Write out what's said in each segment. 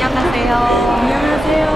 ยามนาเซโอยาเซล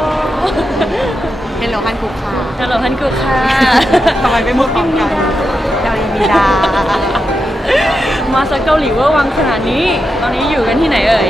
เฮลโลฮันคุกค่ะฮัลโหลฮันกูค่ะ ทำไมไม่พูดพร้อมกันดาวมีดา มาสักเกาหลีเวอร์วังขนาดนี้ ตอนนี้อยู่กันที่ไหนเอ่ย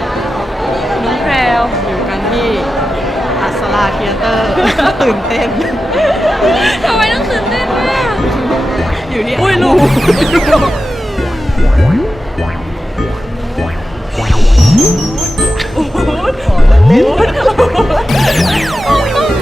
น้องแพรวอยู่กันที่อัสลาเทียเตอร์ ตื่นเต้น ทำไมต้องตื่นเต้นมากอยู่ที่อุ้ยลูก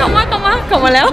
กลับมากลับมากลับมาแล้ว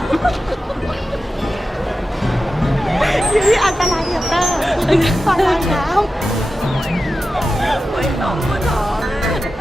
อยู่ที่อัสลาเทียเตอร์สอนรายน้ำ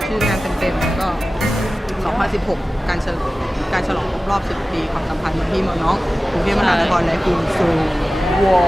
ชื่องานเต็มๆก็ 2016 การฉลองการฉลองครบรอบ 10 ปีความสัมพันธ์เมืองพี่เมืองน้องกรุงเทพมหานครและกรุงโซลวอ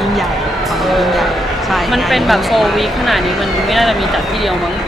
ยิ่งใหญ่ความยิ่งใหญ่ใช่มันเป็นแบบโซงาวีคขนาดนี้มันไม่น่าจะมีจัดที่เดียวมั้งใช่ค่ะ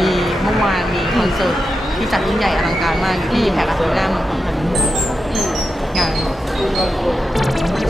มีเมื่อวานมีคอนเสิร์ตที่จัดยิ่งใหญ่อลังการมากอยู่ที่แพรอารีนาเมืองทองธานีอืมงาน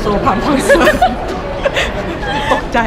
โซพามคอนเสิร์ตตกใจ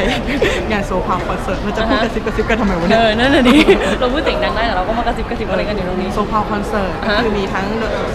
งานโซพามคอนเสิร์ตมันจะพูดกระซิบกระซิบกันทำไมวะเอเนี่ยอนั่นน่ะดิเราพูดเสียงดังได้แต่เราก็มากระซิบกระซิบอะไรกันอยู่ตรงนี้ โซพาวคอนเสิร์ตอ่าฮะคือมีทั้ง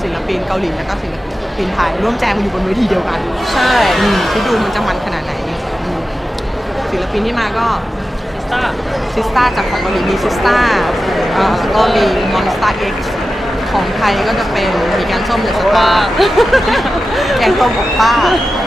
ศิลปินเกาหลีและก็ศิลปินไทยร่วมแจมกันอยู่บนเวทีเดียวกัน ใช่ อืมที่ดูมันจะมันขนาดไหนอืมศิลปินที่มาก็ซิส ต้าซิสตาจากของเกาหลีมีซิสตาแล้วก็มีมอนสตาร์เอ็กซ์ของไทยก็จะเป็นมีแกงส้มเดอะสตาร์แกงส้มของป้า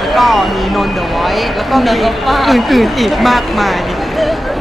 แล้วก็มีนนเดอะไวท์แล้วก็มีนนท์กับป้าอื่นๆอีกมากมาย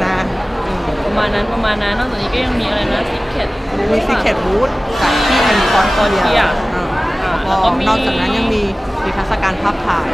นะอืมประมาณนั้นประมาณนั้นนอกจากนี้ก็ยังมีอะไรนะซิกเก็ตมีซีเคทบูธจากที่แอนคอนคอนเทียอ่าอ่าแล้วแล้วก็ก็มีนอกจากนั้นยังมีนิทรรศการภาพถ่าย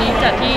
อะฮะอันนี้จัดที่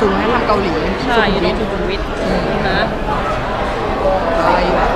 ศูนย์วัฒนธรรมเกาหลีใช่อยู่ตรงสุสุขุมวิทขุมวิทนะอะไรแบบ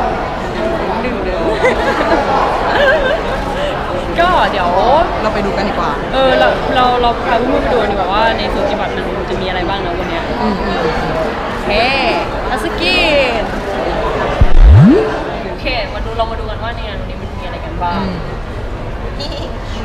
ดึงเดิมก็เดี๋ยวเราไปดูกันดีกว่า เออเราเราเราพาเพื่อนๆไปดูดีกว่าว่าในสูจิบัตรมันจะมีอะไรบ้างนะวันเนี้ยอืมอืมอืมโอเคอาสกิโอเคมาดูเรามาดูกันว่าในงานวันนี้มันมีอะไรกันบ้าง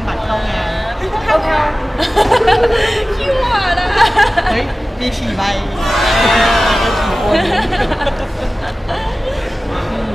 บัตรเข้างานเข้าแถวคิวอะนะเฮ้ยมีฉี่ใบ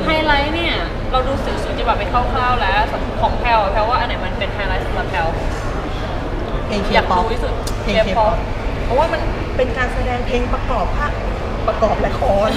ไฮไลท์เนี่ย เราดูสื่อสูจิบัตรไปคร่าวๆแล้วสำหรับของแพลวแพลวว่าอันไหนมันเป็นไฮไลท์สำหรับแพลวเพลงเคอยากป๊อป รู้ที่สุดเพลงเคเคป๊ป๊ออปปเพราะว่ามัน เป็นการแสดงเพลงประกอบภาคประกอบละคร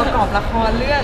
ประกอบละครเรื่อง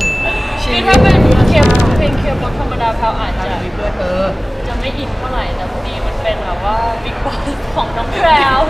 ชีคือวิตถ้าเป็นเคเพลงเคป๊อปธรรมดาแพลวอาจชาจะ ชีวิตเพื่อเธอจะ ไม่อินเท่าไหร่แต่พอดีมันเป็นแบบว่าบิ๊กบอสของน้องแพรว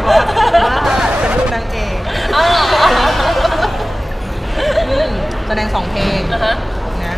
ว่าจะดูนางเอกอ้าวอืมแสดงสองเพลงนะฮะนะ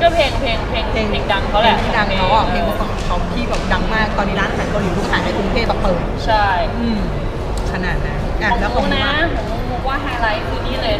ก็เพลงเพลงเพลงเพลงเพลงดังเขาแหละพลงที่ดังเขาอะเพลงของเขาที่แบบดังมากตอนนี้ร้านอาหารเกาหลีทุกสาขาในกรุงเทพแบบเปิดใช่อืมขนาดนั้นอะของแล้วขมุองกมุกนะอะของมุกว่าไฮไลท์คือนี่เลย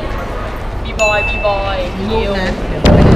บีบอยบีบอยมีคิรูปวนะเดี๋ยวเราไปดู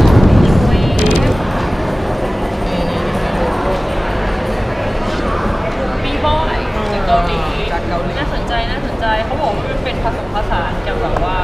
เกาหลีจากเกาหลี น่าสนใจน่าสนใจเขาบอกว่ามันเป็นผสมผสานกับแบบว่า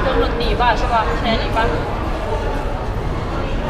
เครื่องดนตรีป่ะใช่ป่ะใช่อันนี้ป่ะ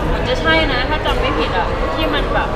เหมือนจะใช่นะ ถ้าจำไม่ผิดอะที่มันแบบ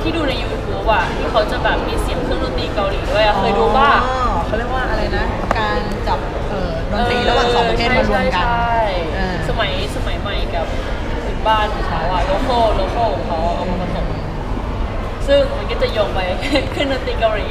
ที่ดูใน YouTube อะที่เขาจะแบบมีเสียงเครื่องดนตรีเกาหลีด้วยอะเคยดูป่ะ อ๋อเขาเรียกว่าอะไรนะ การจับเอ่อดนตรีระหว่างสองประเทศมารวมกัน ใช่อ่าสมัยสมัยใหม่กับพื้นบ้านของเขาอะโลโก้โลโก้ของเขาเอามาผสม ซึ่งมันก็จะโยงไป ขึ้นดนตรีเกาหลี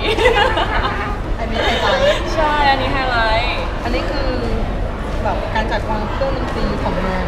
อันนี้ไฮไลท์ใช่ อันนี้ไฮไลท์อันนี้คือแบบการจัดวางเครื่องดนตรีของงาน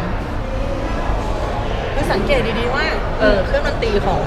คือสังเกตดีๆว่า เออเครื่องดนตรีของ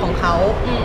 ของเขาอืม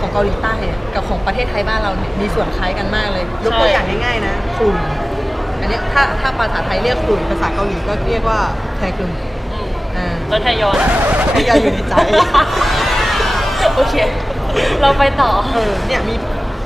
ของเกาหลีใต้เนี่ยกับของประเทศไทยบ้านเราเนี่ยมีส่วนคล้ายกันมากเลยยกตัวอย่างง่ายๆนะคลุนอันเนี้ยถ้าถ้าภาษาไทยเรียกคลุนภาษาเกาหลีก็เรียกว่าแทคลุนอืมอ่า แล้วไทยอนไทยอนอยู่ในใจ โอเค เราไปต่อ เออเนี่ยมี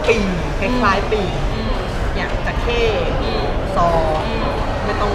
ปีกคล้ายๆปีกอืมเนี่ยจะเข้อืมซออืมไม่ต้อง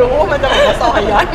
รู้ว่ามันจะบอกว่าซอยย้อนเ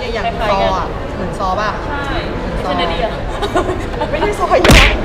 นี่ยอย่างซออะเหมือนซอป่ะใช่ใช่นาเดียไม่ใช่ซอยย้อน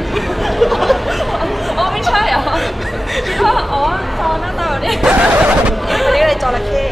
อ๋อไม่ใช่เหรอคิดว่าอ๋อซอหน้าตาแบบนี้อันนี้อะไรจระเข้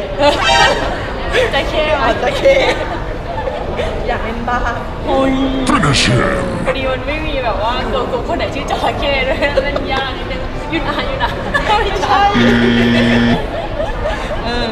ใจเข้ไหมอาจจะเข้ อยากเล่นบ้างโอ้ยพอดีมันไม่มีแบบว่าตัวกลุ่มคนไหนชื่อจระเข้ด้วยเล่นยากนิดนึงยุนอายุนะไม่ใช่เออ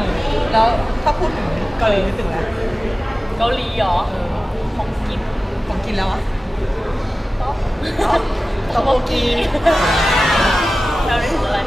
แล้วถ้าพูดถึงเกาหลีนึกถึงแล้วเกาหลีเหรอของกินของกินแล้วอะต๊อกตอกโบกีเราได้ถึงอะไร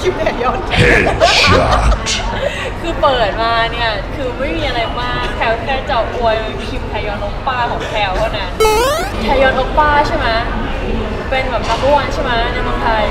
คลิปแผ่นยอด คือเปิดมาเนี่ย คือไม่มีอะไรมากแพลวแค่จะอวยคิมไทยอนโอปป้าของแพลวเท่านั้นไทยอนโอปป้าใช่ไหมเป็นแบบนักวันใช่ไหมในเมืองไทย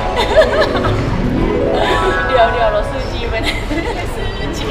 เดี๋ยวเดี๋ยวเราซื้อจีเป็นซื้อจี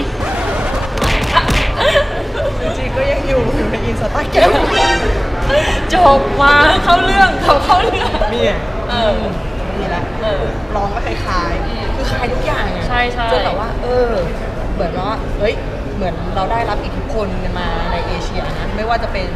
จริงๆก็ยังอยู่อยู่ในอินสตาแกรมจบมาเข้าเรื่องเขาเข้าเรื่องนี่ไงเออ นี่แหละเออลองก็คล้ายๆ คือคล้ายทุกอย่างอะใช่ใช่ จนแบบว่า เออ เหมือนว่าเฮ้ย เหมือนเราได้รับอิทธิพลมาในเอเชียนะ ไม่ว่าจะเป็น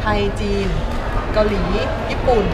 ไทยจีน เกาหลี ญี่ปุ่น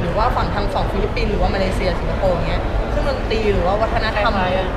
หรือว่าฝั่งทางฝั่งฟิลิปปินส์หรือว่ามาเลเซียสิงคโปร์เงี้ยเครื่องดนตรีหรือว่าวัฒนธรรมคล้ายๆอะ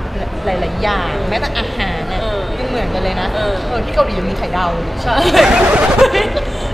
หลายๆอย่าง แม้แต่อาหารน่ะเออยังเหมือนกันเลยนะ เออ เออที่เกาหลียังมีไข่ดาวเลย ใช่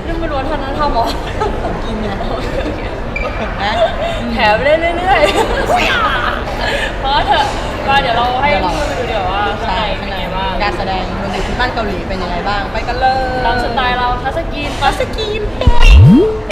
นี่มันวัฒนธรรมเหรอ ของกินไงโอเคโอเค นะแถมไปเรื่อยๆเพราะเถอะก็เดี๋ยวเราให้ดูไปดูเดี๋ยวว่าข้างใช่ในเป็นไงบ้างการแสดงดนตรีพื้นบ้านเกาหลีเป็นยังไงบ้าง ไปกันเลยตามสไตล์เราทัสกีนทัสกีนส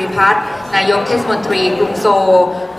ริพัตรนายกเทศมนตรีกรุงโซล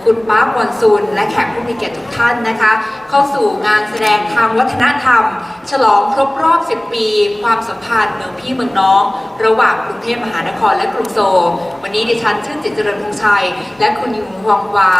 คุณปาร์ควอนซุน และแขกผู้มีเกียรติทุกท่านนะคะ เข้าสู่งานแสดงทางวัฒนธรรม ฉลองครบรอบ 10 ปี ความสัมพันธ์เมืองพี่เมืองน้อง ระหว่างกรุงเทพมหานครและกรุงโซลวันนี้ดิฉันชื่นจิตเจริญพงษ์ชัย และคุณยุงฮวงวา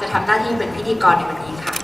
จะทำหน้าที่เป็นพิธีกรในวันนี้ค่ะ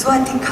스와티카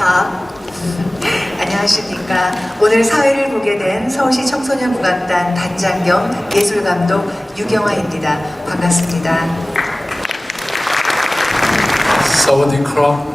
안녕하십니까 오늘 사회를 보게 된 서울시 청소년무감단 단장 겸 예술감독 유경화입니다. 반갑습니다. 사우디크라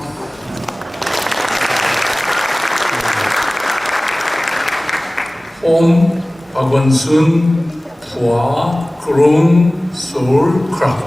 온 박원순 부하 그룬 서울 크라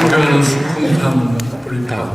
존경하는 순풍탄 브리파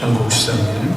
한국시장님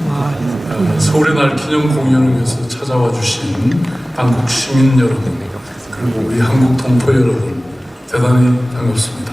서울의 날 기념 공연을 위해서 찾아와 주신 한국 시민 여러분 그리고 우리 한국 동포 여러분 대단히 반갑습니다.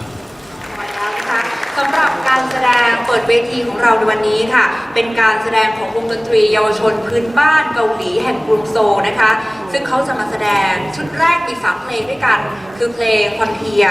ปิดเวทีของเราในวันนี้ค่ะ เป็นการแสดงของวงดนตรีเยาวชนพื้นบ้านเกาหลีแห่งกรุงโซลนะคะ ซึ่งเขาจะมาแสดงชุดแรกมีสามเพลงด้วยกัน คือเพลงคอนเทีย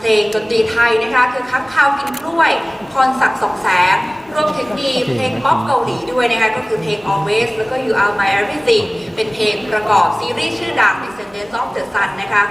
เพลงดนตรีไทยนะคะ คือคับข้าวกินกล้วยพรศักดิ์สองแสงรวมถึงมีเพลงป๊อปเกาหลีด้วยนะคะก็คือเพลง always แล้วก็ you are my everything เป็นเพลงประกอบซีรีส์ชื่อดัง Descendants of the Sun นะคะ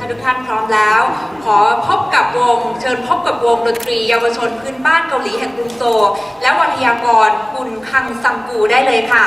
ถ้าทุกท่านพร้อมแล้ว ขอพบกับวง เชิญพบกับวงดนตรีเยาวชนพื้นบ้านเกาหลีแห่งกรุงโซ และวัทยากรคุณคังซังกูได้เลยค่ะ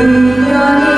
in